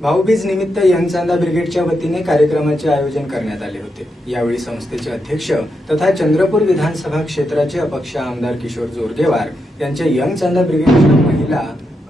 भाऊबीज निमित्त यंग चांदा ब्रिगेडच्या वतीने कार्यक्रमाचे आयोजन करण्यात आले होते. यावेळी संस्थेचे अध्यक्ष तथा चंद्रपूर विधानसभा क्षेत्राचे अपक्ष आमदार किशोर जोरगेवार यांचे यंग चांदा ब्रिगेडच्या महिला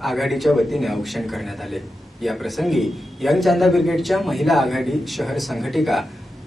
आघाडीच्या वतीने औक्षण करण्यात आले. या प्रसंगी यंग चांदा ब्रिगेडच्या महिला आघाडी शहर संघटिका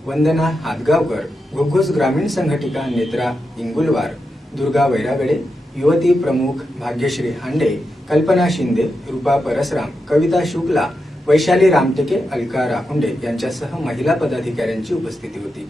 वंदना हातगावकर घुग्घुस ग्रामीण संघटिका नेत्रा इंगुलवार दुर्गा वैरागडे युवती प्रमुख भाग्यश्री हांडे कल्पना शिंदे रूपा परसराम कविता शुक्ला वैशाली रामटेके अलका राखुंडे यांच्यासह महिला पदाधिकाऱ्यांची उपस्थिती होती.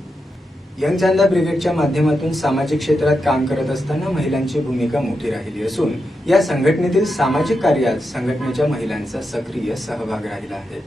यंग चांदा ब्रिगेडच्या माध्यमातून सामाजिक क्षेत्रात काम करत असताना महिलांची भूमिका मोठी राहिली असून या संघटनेतील सामाजिक कार्यात संघटनेच्या महिलांचा सक्रिय सहभाग राहिला आहे.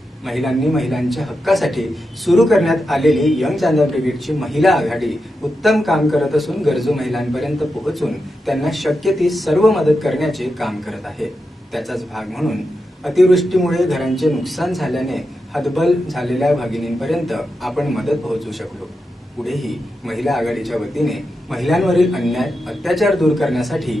महिलांनी महिलांच्या हक्कासाठी सुरू करण्यात आलेली यंग चांदा ब्रिगेडची महिला आघाडी उत्तम काम करत असून गरजू महिलांपर्यंत पोहोचून त्यांना शक्य ती सर्व मदत करण्याचे काम करत आहे. त्याचाच भाग म्हणून अतिवृष्टीमुळे घरांचे नुकसान झाल्याने हतबल झालेल्या भगिनींपर्यंत आपण मदत पोहोचू शकलो. पुढेही महिला आघाडीच्या वतीने महिलांवरील अन्याय अत्याचार दूर करण्यासाठी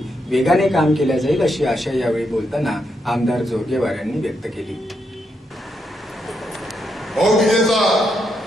वेगाने काम केले जाईल अशी आशा यावेळी बोलताना आमदार जोरगेवार यांनी व्यक्त केली.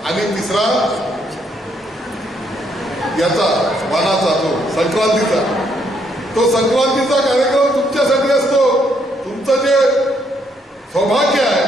आणि तिसरा याचा वानाचा तो संक्रांतीचा तो संक्रांतीचा कार्यक्रम तुमच्यासाठी असतो. सौभाग्य आहे.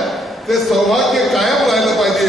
ते सौभाग्य कायम राहिलं पाहिजे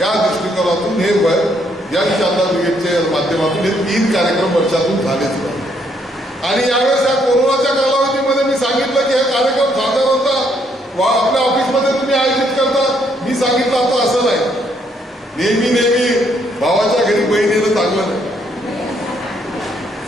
या दृष्टिकोनातून हे या चांदा ब्रिगेडच्या माध्यमातून हे तीन कार्यक्रम वर्षातून झालेच पाहिजे आणि यावेळेस या कोरोनाच्या कालावधीमध्ये मी सांगितलं की हे कार्यक्रम साधारणतः वा आपल्या ऑफिसमध्ये तुम्ही आयोजित करता. मी सांगितलं आता असं नाही. नेहमी नेहमी भावाच्या घरी बहिणीनं चांगलं नाही.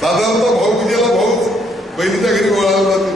साधारणतः भाऊ पूजेला भाऊच बहिणीच्या घरी वळावं जाते.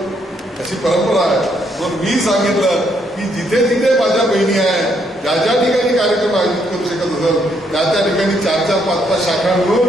अशी परंपरा आहे. मग मी सांगितलं की जिथे जिथे माझ्या बहिणी आहे. ज्या ज्या ठिकाणी कार्यक्रम आयोजित करू शकत असत त्या त्या ठिकाणी चार चार पाच पाच शाखा मिळून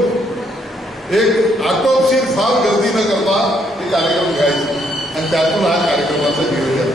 एक आटोपशीर फार गर्दी न करता हे कार्यक्रम घ्यायचे. आणि त्यातून हा कार्यक्रमाचं नियोजन.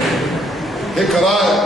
हे खरं आहे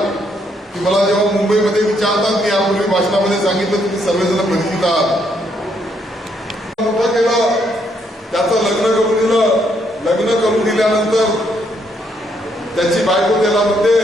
की मला जेव्हा मुंबईमध्ये विचारतात मी यापूर्वी भाषणामध्ये सांगितलं तुम्ही सर्वजण परिचित आहात. मोठं केलं त्याचं लग्न करून दिलं. लग्न करून दिल्यानंतर त्याची बायको त्याला म्हणते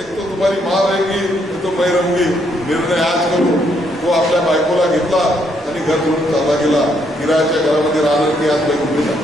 एक तो तुम्हारी माँ रहेगी एक तो मैं रहूंगी निर्णय आज करू तो आपल्या बायकोला घेतला आणि घर सोडून चालला गेला. किरायाच्या घरामध्ये राहणार की आज बाई कुठे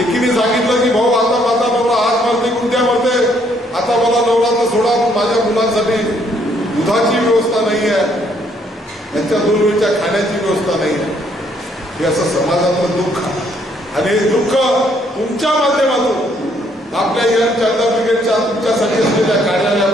एकीने सांगितलं की भाऊ आता माझा नवरा आज मरते कुठ्या मरते. आता मला नवरा तर सोडा माझ्या मुलांसाठी दुधाची व्यवस्था नाही आहे त्यांच्या दोन वेळच्या खाण्याची व्यवस्था नाही आहे हे असं समाजातलं दुःख. आणि हे दुःख तुमच्या माध्यमातून आपल्या या चांदा ब्रिगेडच्या तुमच्यासाठी असलेल्या कार्यालयात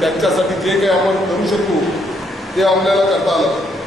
त्यांच्यासाठी जे काही आपण करू शकू ते आपल्याला करता आलं.